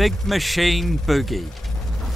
Big Machine Boogie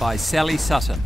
by Sally Sutton.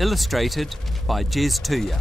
Illustrated by Jez Tuya.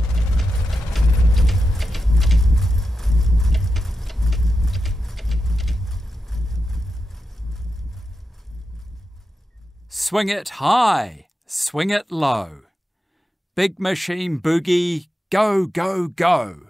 Swing it high, swing it low. Big machine boogie, go, go, go.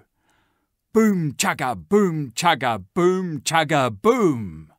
Boom chugga, boom chugga, boom chugga, boom.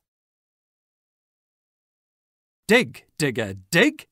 Dig, digger, dig.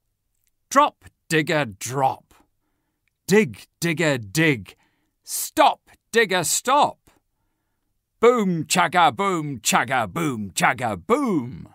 Drop, digger, drop. Dig, digger, dig. Stop, digger, stop. Boom chugga, boom chugga, boom chugga, boom.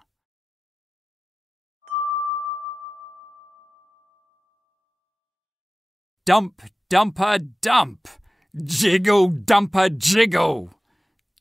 Dump, dumper, dump. Jiggle, dumper, jiggle.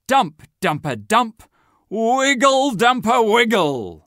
Dump, dumper, dump. Wiggle, dumper, wiggle.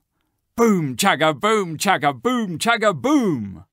Boom, chugga, boom, chugga, boom, chugga, boom.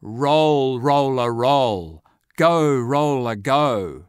Roll, roller, roll. Go, roller, go.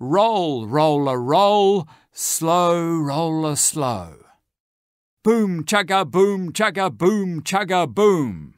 Roll, roller, roll. Slow, roller, slow. Boom, chugga, boom, chugga, boom, chugga, boom.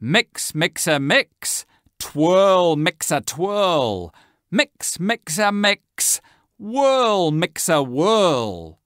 Mix, mixer, mix. Twirl, mixer, twirl. Mix, mixer, mix. Whirl, mixer, whirl.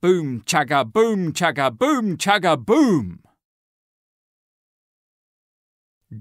Boom, chugga, boom, chugga, boom, chugga, boom.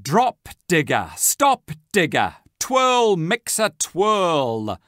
Drop digger, stop digger. Twirl, mixer, twirl.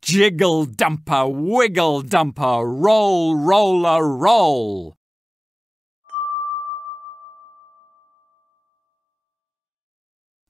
Jiggle dumper, wiggle dumper, roll, roller, roll.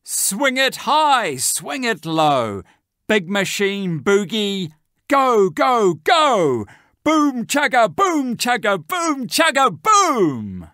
Swing it high, swing it low. Big machine boogie, go, go, go. Boom chugga, boom chugga, boom chugga, boom.